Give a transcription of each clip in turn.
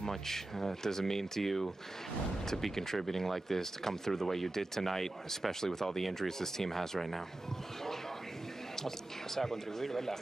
much uh, does it mean to you to be contributing like this, to come through the way you did tonight, especially with all the injuries this team has right now? O sea, contribuir, ¿verdad?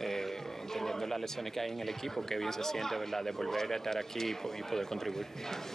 Eh, entendiendo las lesiones que hay en el equipo, qué bien se siente, ¿verdad? De volver a estar aquí y, po- y poder contribuir.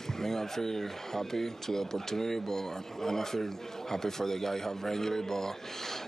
I mean, I feel happy to the opportunity, but I don't feel happy for the guy who have injury. But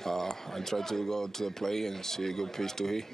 uh, I try to go to the play and see a good pitch to hit.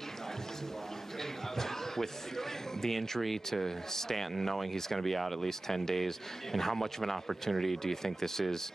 With the injury to Stanton, knowing he's going to be out at least 10 days, and how much of an opportunity do you think this is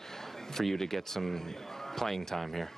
for you to get some playing time here?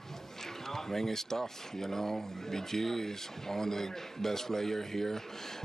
I mean, it's tough, you know. BG is one of the best players here.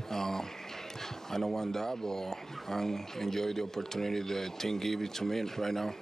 Um, I don't want that, but I enjoy the opportunity the team give it to me right now.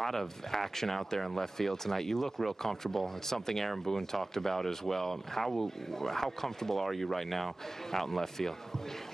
Lot of action out there in left field tonight. You look real comfortable. It's something Aaron Boone talked about as well. How how comfortable are you right now out in left field?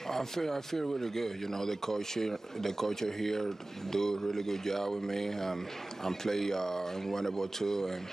I feel I feel really good. You know, the coach here, the coach here do a really good job with me. Um, and play uh, in one too and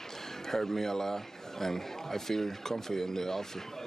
hurt me a lot. And I feel confident in the outfield.